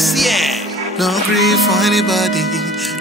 this year. No gree for anybody,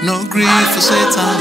no gree for Satan,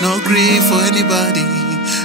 no, no gree for anybody,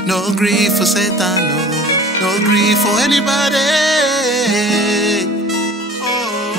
no gree for Satan, no, no gree for anybody. Oh.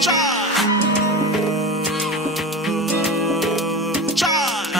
Child. Child.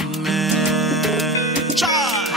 Amen. Child.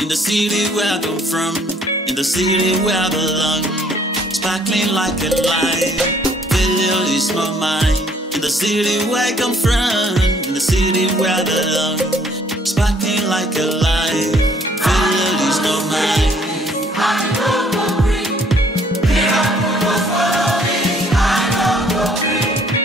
In the city where I come from, in the city where I belong, sparkling like a light. Failure is not mine. In the city where I come from, in the city where I belong, sparkling like a light. Failure is not mine.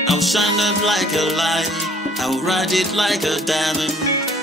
I'll shine up like a light. I'll ride it like a diamond.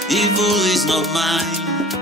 Evil is not mine.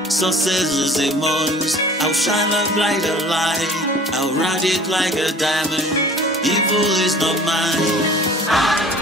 Success is a must. I'll shine like a light. I'll ride it like a diamond. Evil is not mine. No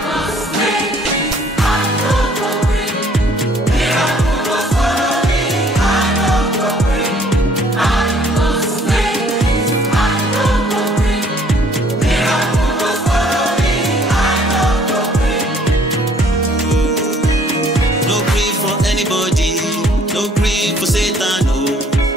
No gree for Satan. No.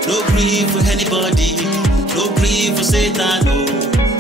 No gree for anybody. No gree for Satan. No.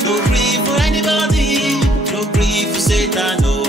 No gree for anybody. No gree for Satan. No.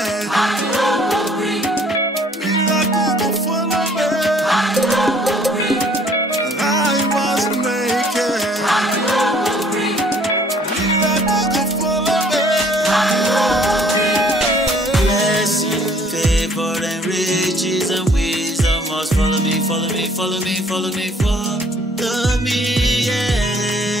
follow me, follow me, follow me, yeah.